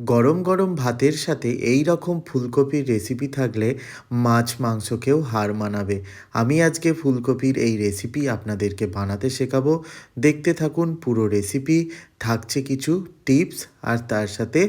গরম গরম ভাতের সাথে এই রকম ফুলকপির রেসিপি থাকলে মাছ মাংসকেও হার মানাবে। আমি আজকে ফুলকপির এই রেসিপি আপনাদেরকে বানাতে শেখাবো। দেখতে থাকুন পুরো রেসিপি থাকছে কিছু টিপস আর তার সাথে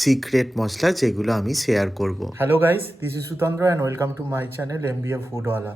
সিক্রেট মশলা যেগুলো আমি শেয়ার করব। Hello guys this is Sutandra and welcome to my channel M B A Foodwala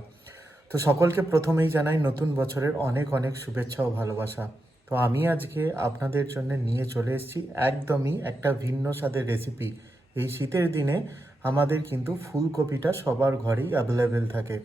তো সকলকে প্রথমেই জানাই নতুন বছরের অনেক অনেক শুভেচ্ছা ও ভালোবাসা। তো আমি আজকে আপনাদের জন্য নিয়ে চলে এসেছি একদমই একটা ভিন্ন স্বাদের রেসিপি এই শীতের দিনে আমাদের কিন্তু ফুলকপিটা সবার ঘরেই অ্যাভেলেবেল থাকে।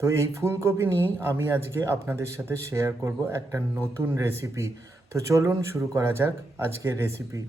তো এই ফুলকপি নিয়েই আমি আজকে আপনাদের সাথে শেয়ার করব একটা নতুন রেসিপি তো চলুন শুরু করা যাক আজকের রেসিপি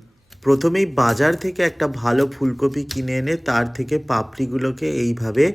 প্রথমেই বাজার থেকে একটা ভালো ফুলকপি কিনে এনে তার থেকে পাপড়িগুলোকে এইভাবে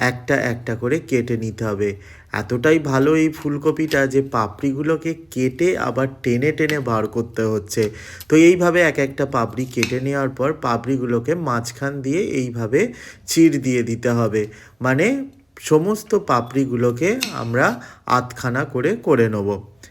একটা একটা করে কেটে নিতে হবে। এতটাই ভালো এই ফুলকপিটা যে পাপড়িগুলোকে কেটে আবার টেনে টেনে বার করতে হচ্ছে। তো এইভাবে এক একটা পাপড়ি কেটে নেওয়ার পর পাপড়িগুলোকে মাঝখান দিয়ে এইভাবে চির দিয়ে দিতে হবে। মানে সমস্ত পাপড়িগুলোকে আমরা আধখানা করে করে নেব।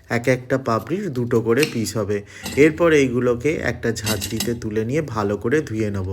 এক একটা পাপড়ির দুটো করে পিস হবে। এরপর এইগুলোকে একটা ঝাঁঝরিতে তুলে নিয়ে ভালো করে ধুয়ে নেব।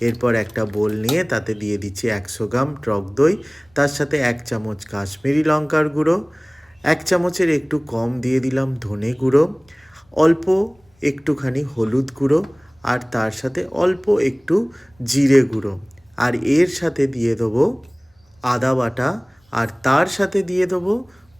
এরপর একটা বোল নিয়ে তাতে দিয়ে দিচ্ছি একশো গ্রাম টক দই, তার সাথে এক চামচ কাশ্মীরি লঙ্কার গুঁড়ো, এক চামচের একটু কম দিয়ে দিলাম ধনে গুঁড়ো, অল্প একটুখানি হলুদ গুঁড়ো আর তার সাথে অল্প একটু জিরে গুঁড়ো। আর এর সাথে দিয়ে দেবো আদা বাটা আর তার সাথে দিয়ে দেবো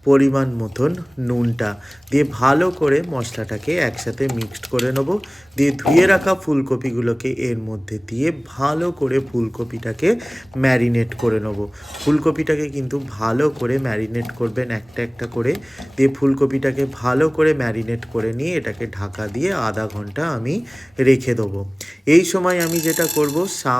পরিমাণ মতন নুনটা দিয়ে ভালো করে মশলাটাকে একসাথে মিক্সড করে নেব। দিয়ে ধুয়ে রাখা ফুলকপিগুলোকে এর মধ্যে দিয়ে ভালো করে ফুলকপিটাকে ম্যারিনেট করে নেব। ফুলকপিটাকে কিন্তু ভালো করে ম্যারিনেট করবেন একটা একটা করে। দিয়ে ফুলকপিটাকে ভালো করে ম্যারিনেট করে নিয়ে এটাকে ঢাকা দিয়ে আধা ঘণ্টা আমি রেখে দেবো। এই সময় আমি যেটা করব সা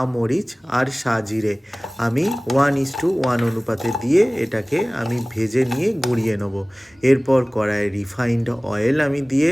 মরিচ আর সা জিরে আমি ওয়ান ইস টু ওয়ান অনুপাতে দিয়ে এটাকে আমি ভেজে নিয়ে গুঁড়িয়ে নেব। এরপর কড়াইয়ে রিফাইন্ড অয়েল আমি দিয়ে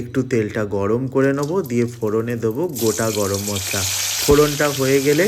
একটু তেলটা গরম করে নেব, দিয়ে ফোড়নে দেবো গোটা গরম মশলা। ফোড়নটা হয়ে গেলে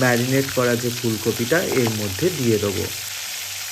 ম্যারিনেট করা যে ফুলকপিটা এর মধ্যে দিয়ে দেবো।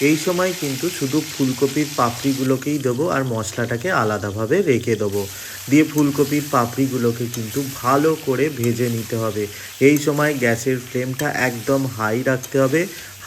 এই সময় কিন্তু শুধু ফুলকপির পাপড়িগুলোকেই দেবো আর মশলাটাকে আলাদাভাবে রেখে দেবো। দিয়ে ফুলকপির পাপড়িগুলোকে কিন্তু ভালো করে ভেজে নিতে হবে। এই সময় গ্যাসের ফ্লেমটা একদম হাই রাখতে হবে।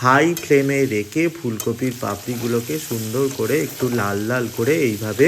হাই ফ্লেমে রেখে ফুলকপির পাপড়িগুলোকে সুন্দর করে একটু লাল লাল করে এইভাবে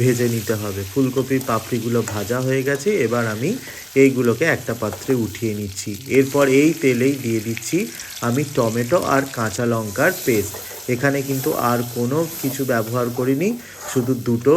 ভেজে নিতে হবে। ফুলকপির পাপড়িগুলো ভাজা হয়ে গেছে, এবার আমি এইগুলোকে একটা পাত্রে উঠিয়ে নিচ্ছি। এরপর এই তেলেই দিয়ে দিচ্ছি আমি টমেটো আর কাঁচা লঙ্কার পেস্ট। এখানে কিন্তু আর কোনো কিছু ব্যবহার করিনি, শুধু দুটো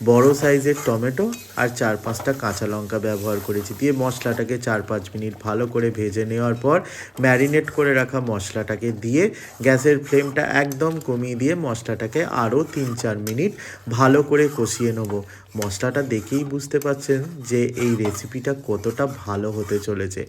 বড় সাইজের টমেটো আর চার পাঁচটা কাঁচা লঙ্কা ব্যবহার করেছি। দিয়ে মশলাটাকে চার পাঁচ মিনিট ভালো করে ভেজে নেওয়ার পর ম্যারিনেট করে রাখা মশলাটাকে দিয়ে গ্যাসের ফ্লেমটা একদম কমিয়ে দিয়ে মশলাটাকে আরও তিন চার মিনিট ভালো করে কষিয়ে নেব। মশলাটা দেখেই বুঝতে পারছেন যে এই রেসিপিটা কতটা ভালো হতে চলেছে।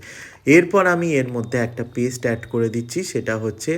এরপর আমি এর মধ্যে একটা পেস্ট অ্যাড করে দিচ্ছি, সেটা হচ্ছে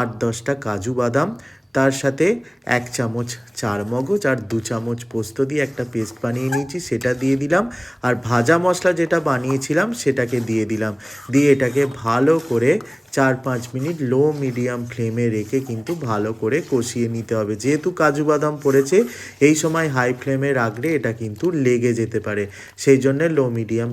আট দশটা কাজু বাদাম তার সাথে এক চামচ চার মগজ আর দু চামচ পোস্ত দিয়ে একটা পেস্ট বানিয়ে নিয়েছি, সেটা দিয়ে দিলাম। আর ভাজা মশলা যেটা বানিয়েছিলাম, সেটাকে দিয়ে দিলাম। দিয়ে এটাকে ভালো করে চার পাঁচ মিনিট লো মিডিয়াম ফ্লেমে রেখে কিন্তু ভালো করে কষিয়ে নিতে হবে। যেহেতু কাজু বাদাম পড়েছে, এই সময় হাই ফ্লেমে রাখলে এটা কিন্তু লেগে যেতে পারে। সেই জন্য লো মিডিয়াম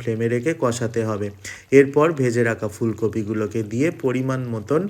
ফ্লেমে রেখে কষাতে হবে। এরপর ভেজে রাখা ফুলকপিগুলোকে দিয়ে পরিমাণ মতন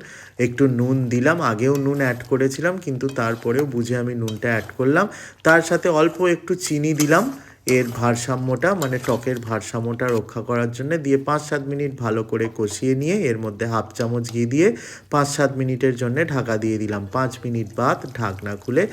একটু নুন দিলাম। আগেও নুন অ্যাড করেছিলাম, কিন্তু তারপরেও বুঝে আমি নুনটা অ্যাড করলাম। তার সাথে অল্প একটু চিনি দিলাম। এর ভারসাম্যটা মানে টকের ভারসাম্যটা রক্ষা করার জন্য দিয়ে পাঁচ সাত মিনিট ভালো করে কষিয়ে নিয়ে এর মধ্যে হাফ চামচ ঘি দিয়ে পাঁচ সাত মিনিটের জন্য ঢাকা দিয়ে দিলাম। পাঁচ মিনিট বাদ ঢাকনা খুলে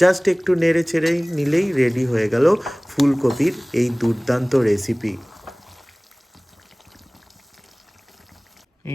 জাস্ট একটু নেড়ে চেড়ে নিলেই রেডি হয়ে গেল ফুলকপির এই দুর্দান্ত রেসিপি।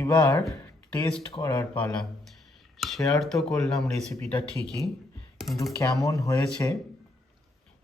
এবার টেস্ট করার পালা। শেয়ার তো করলাম রেসিপিটা ঠিকই, কিন্তু কেমন হয়েছে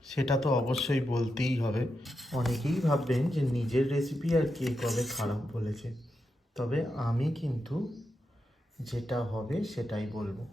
সেটা তো অবশ্যই বলতেই হবে। অনেকেই ভাববেন যে নিজের রেসিপি আর কে কবে খারাপ বলেছে। তবে আমি কিন্তু যেটা হবে সেটাই বলব।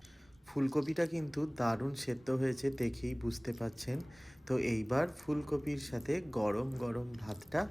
ফুলকপিটা কিন্তু দারুণ সেদ্ধ হয়েছে দেখেই বুঝতে পাচ্ছেন। তো এইবার ফুলকপির সাথে গরম গরম ভাতটা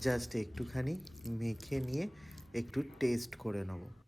জাস্ট একটুখানি মেখে নিয়ে একটু টেস্ট করে নেব।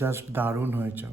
জাস্ট দারুণ হয়েছে।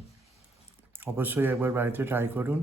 অবশ্যই একবার বাড়িতে ট্রাই করুন।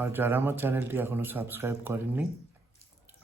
আর যারা আমার চ্যানেলটি এখনও সাবস্ক্রাইব করেননি,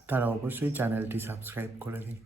তারা অবশ্যই চ্যানেলটি সাবস্ক্রাইব করে দিন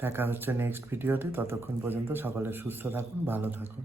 দেখা হচ্ছে নেক্সট ভিডিওতে ততক্ষণ পর্যন্ত সকলে সুস্থ থাকুন, ভালো থাকুন।